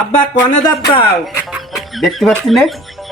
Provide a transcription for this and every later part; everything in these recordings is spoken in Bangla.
আব্বা কনে যাচ্ছাও দেখতে পাচ্ছি না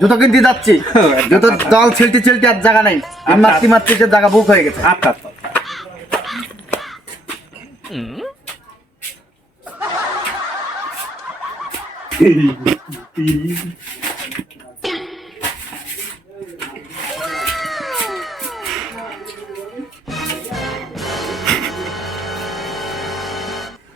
জুতো কিনতে যাচ্ছি। জুতো দল ছিলটি ছিলটি আর জায়গা নেই। আর মাতৃ মাতৃতে জায়গা বুক হয়ে গেছে। আচ্ছা আচ্ছা।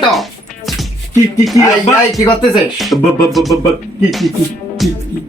তো কি কি কি আব্বা? কি করতেছে বা- বা- বা- বা- বা- কি কি কি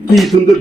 কি সুন্দর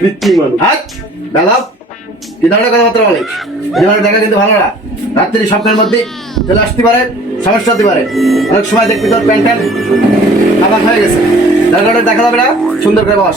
বৃত্তি মানুষ। হাত বেলাপ কি ধরনের কথাবার্তা বলে। জীবনে দেখা কিন্তু ভালো না। রাত্রি স্বপ্নের মধ্যে চলে আসতে পারে সমস্যা হতে পারে। অনেক সময় দেখবি তোর প্যান্ট ট্যান্ট আবার হয়ে গেছে। দরকারে দেখা যাবে না সুন্দর করে বস।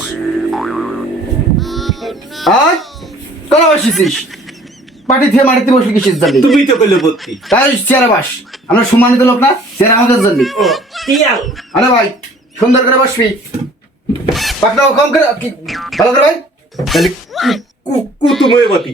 আজ কোন বসেছিস পাটি থেকে মাটিতে বসে কিসিস জানি তুমি তো করলে ভর্তি তাই চেয়ারে বাস। আমরা সম্মানিত লোক না চেয়ার আমাদের জন্য। আরে ভাই সুন্দর করে বসবি। পাকনা কম করে ভালো করে ভাই। তাহলে কুতুময় বাতি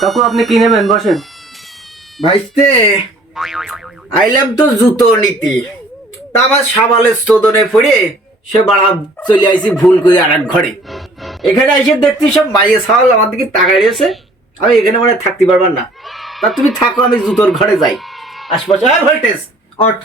কাকু আপনি কি নেবেন? বসেন। ভাইস্তে আইলাম তো জুতো নীতি। তা আমার সাবালের স্তোদনে পড়ে সে বাড়া চলে আইছি ভুল করে আর এক ঘরে। এখানে এসে দেখছি সব মাইয়ে সাওয়াল আমার দিকে তাকাই রয়েছে। আমি এখানে মানে থাকতে পারবার না। তা তুমি থাকো আমি জুতোর ঘরে যাই। আশপাশে আর ভোল্টেজ অট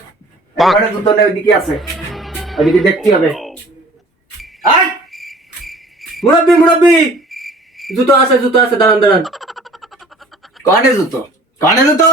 ঘরে জুতো নেই ওইদিকে আছে। ওইদিকে দেখতে হবে। আয়! মুরব্বি মুরব্বি! জুতো আছে জুতো আছে দাঁড়ান দাঁড়ান। কানে জুতো। কানে জুতো?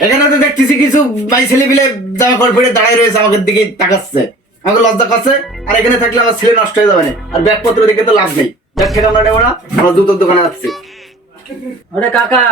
এখানে তো দেখতেছি কিছু ভাই ছেলে পিলে জামা কাপড় পরে দাঁড়াই রয়েছে আমাকে দিকে তাকাচ্ছে। আমাকে লজ্জা করছে আর এখানে থাকলে আমার ছেলে নষ্ট হয়ে যাবে না। আর ব্যাগপত্র দেখে তো লাভ নেই। ব্যাগ থেকে আমরা নেব না আমরা জুতোর দোকানে যাচ্ছি আরে কাকা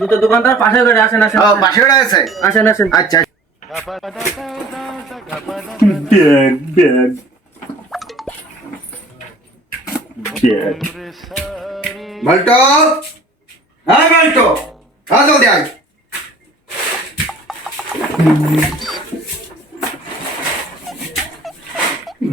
জুতো দোকানদার পাশে করে আসেন আসেন। ও, পাশে রয়েছে আসেন আসেন। আচ্ছা ব্যাগ ব্যাগ। ব্যাগ। মাল্টো? হ্যাঁ মাল্টো। হ্যাঁ জলদি আয়।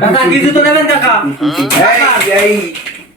কাকা কি জুতো নেবেন কাকা? এই,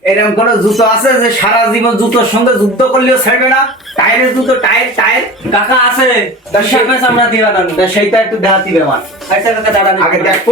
এরকম কোন জুতো আছে যে সারা জীবন জুতোর সঙ্গে যুদ্ধ করলেও ছাড়বে না? টায়ারের জুতো টায়ার টায়ার কাকা আছে। তা সে- হিসাবে আমরা দিয়ে দাঁড়ান তা সেইটা একটু দেখাতি ব্যাপার আচ্ছা কাকা দাঁড়ান আগে দেখব।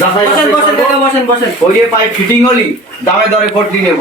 বসেন বসেন কাকা বসেন বসেন। ওই পায়ে ফিটিং হলি দামে দরে পটলি নেব।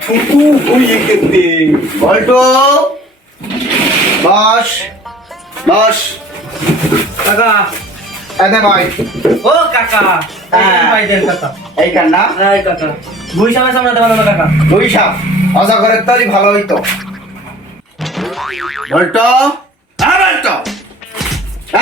থুতু হয়ে গেছে। বল্টু বস বস। কাকা এতে ভাই। ও কাকা হ্যাঁ। ভাই দেন কাকা। এই কান্না এই কাকা ভুই সামনে সামনে দেওয়া না কাকা। দুই সাপ অজা ঘরের তলি ভালো হইতো। বল্টু? হ্যাঁ বল্টু।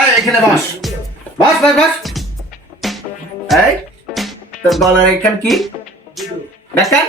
এই এখানে বস। বস ভাই বস। এই তোর গলার এখান কি? দেখেন?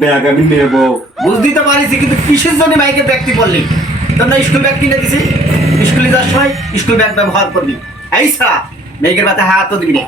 ব্যাগ আমি নেব। তো পারিস কিন্তু কিসের জন্য বাইকে ব্যক্তি পড়লি তোর না স্কুল ব্যাগ কিনে দিছি? স্কুলে যাওয়ার সময় স্কুল ব্যাগ ব্যবহার করবি। এই ছাড়া মাথায় হাত দিবি না।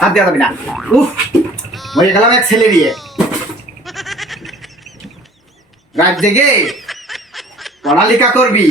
হাত দেওয়া না। উফ, মরে গেলাম এক ছেলে দিয়ে রাত জেগে পড়ালেখা করবি,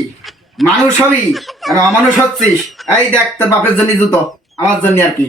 মানুষ হবি আর অমানুষ হচ্ছিস? এই দেখ, তোর বাপের জন্য জুতো, আমার জন্য আর কি।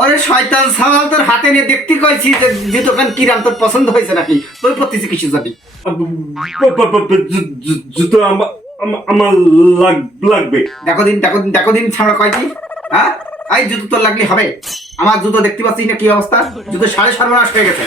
ওরে শয়তান, সামাল তোর হাতে নিয়ে দেখতে কইছি যে যে দোকান কিরাম তোর পছন্দ হয়েছে নাকি? তোর প্রতিছি কিছু জানি। জুতো আমার আমার- আমার লাগ- লাগবে। দেখো দিন দেখো দিন দেখো দিন ছাড়া কয়টি? হ্যাঁ? এই জুতো তোর লাগলে হবে। আমার জুতো দেখতে পাচ্ছিস না কি অবস্থা? জুতো সাড়ে সর্বনাশ হয়ে গেছে।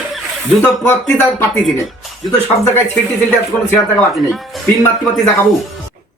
জুতো পত্তি তার পাতি দিলে। জুতো সব জায়গায় ছিলটি ছিলটি আর কোনো ছেঁড়ার জায়গা বাকি নেই। তিন মাত্রি পাতি দেখাবো।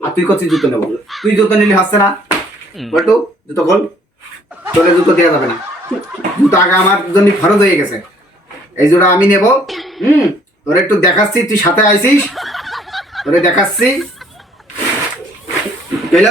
আর তুই করছিস জুতো নেব। তুই জুতো নিলি হাসছে না? বটু জুতো খোল। তোরে জুতো দেওয়া যাবে না। জুতো আগে আমার জন্য খরচ হয়ে গেছে। এই জোড়া আমি নেব। হুম? তোরে একটু দেখাচ্ছি তুই সাথে আইসিস? তোরে দেখাচ্ছি। হইল?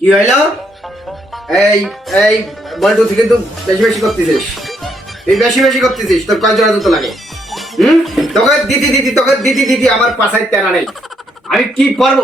কি হইল? এই এই, বল্টু, তুই কিন্তু বেশি বেশি করতেছিস। তুই বেশি বেশি করতেছিস, তোর কয় জোড়া জুতো লাগে? হুম? তোকে দিদি দিদি তোকে দিদি দিদি আমার পাশায় তেনা নেই। আমি কি করব?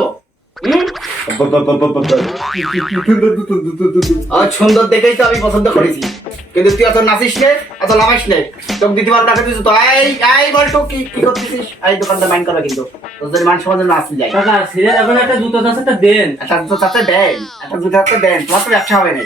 সুন্দর দেখেই তো আমি পছন্দ করেছি। কিন্তু তুই এত নাচিস নে এত লামাইস নে তোকে পারব না তো এই এই বলতো কি কি করতেছিস? এই দোকানদার মাইন্ড করবে কিন্তু তোদের মান সমাজে না যায়। কাকা সিরিয়াল এখন একটা জুতো আছে একটা দেন। একটা জুতো চাতে দেন। একটা জুতো দেন। তোমার তো ব্যবসা হবে না।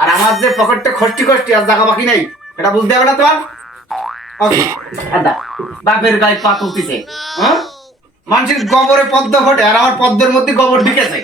আর আমার যে পকেটটা খষ্টি খষ্টি আর জায়গা বাকি নাই এটা বুঝতে হবে না তোমার? বাপের গায়ে পা তুলতেছে হ্যাঁ? মানুষের গোবরে পদ্ম ফোটে আর আমার পদ্মের মধ্যে গোবর ঢুকেছে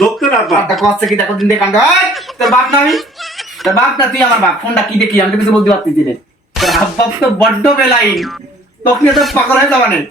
ধরতে না কষ্ট কি দেখো দিন দিয়ে কাণ্ড তোর বাপ না আমি? তোর বাপ না তুই আমার বাপ? ফোনটা কি দেখি? আমি কিছু বলতে পারতেছি না। তোর হাব তো বড্ড বেলাইন। তোকে তো পাগল হয়ে যাবা নেই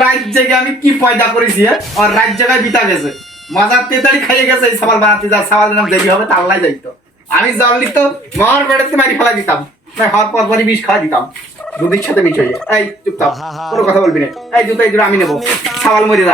রাত জেগে আমি কি পয়দা করেছি হ্যাঁ? আর রাত জায়গায় বিতা গেছে। মাজার তেতারি খাইয়ে গেছে এই সাবাল বানাতে যা সাবাল নাম দেরি হবে তা আল্লাহ যাইতো। আমি জানলি তো মার বেড়াতে মারি ফেলা দিতাম। না পর পরই বিষ খাওয়া দিতাম। দুধের সাথে মিশ হয়ে এই চুপ থাক কোনো কথা বলবি না। এই জুতো এই জুতো আমি নেব। সাবাল মরে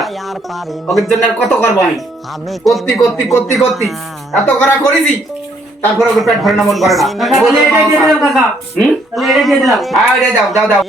ওদের জন্য আর কত করব আমি? করতি করতি করতি করতি এত করা করেছি। তারপরে ওকে পেট ভরে না মন করে না। হ্যাঁ যাও যাও যাও।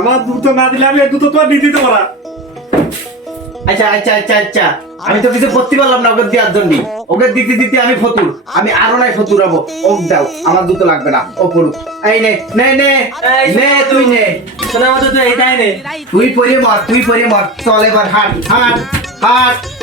আমার দুটো না দিলে আমি দুটো তো আর নিতে দেবো না। আচ্ছা আচ্ছা আচ্ছা আচ্ছা। আমি তো কিছু করতে পারলাম না ওকে দেওয়ার জন্য। ওকে দিতে দিতে আমি ফতুর। আমি আরও নাই ফতুর হব। ওক দাও আমার দুটো লাগবে না। ও পড়ুক। এই নে নে নে নে তুই নে। শোনা মতো তুই এটাই নে। তুই পরে মর তুই পরে মর। চল এবার হাট হাট হাট।